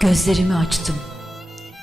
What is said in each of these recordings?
gözlerimi açtım,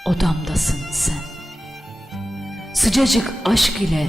odamdasın sen. Sıcacık aşk ile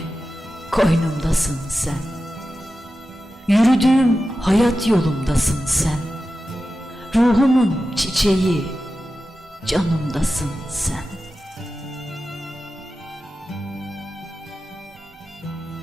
koynumdasın sen. Yürüdüğüm hayat yolumdasın sen. Ruhumun çiçeği, canımdasın sen.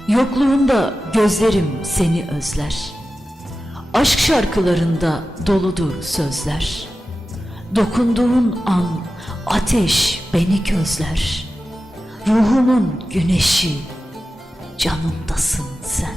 Yokluğunda gözlerim seni özler. Aşk şarkılarında doludur sözler. Dokunduğun an ateş beni közler. Ruhumun güneşi, canımdasın sen.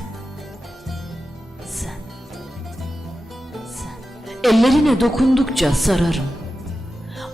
Sen. Sen. Ellerine dokundukça sararım.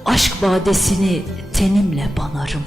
Aşk badesini tenimle banarım.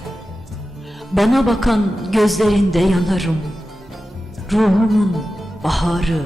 Bana bakan gözlerinde yanarım. Ruhumun baharı,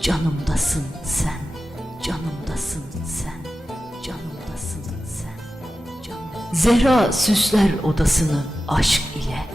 canımdasın sen, canımdasın sen, Zehra süsler odasını aşk ile.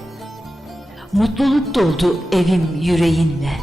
Mutluluk doldu evim yüreğinle.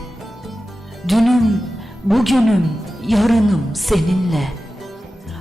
Dünüm, bugünüm, yarınım seninle.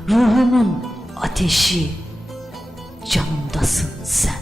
Ruhumun ateşi, canımdasın sen.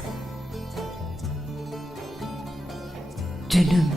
Dünüm,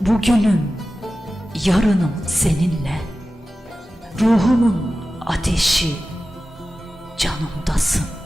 bugünüm, yarınım seninle. Ruhumun ateşi, canımdasın.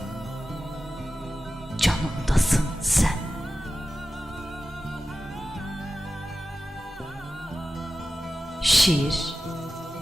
Şiir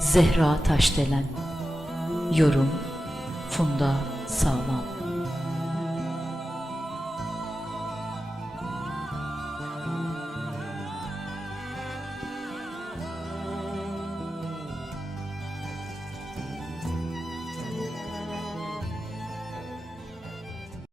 Zehra Taşdelen. Yorum Funda Sağlam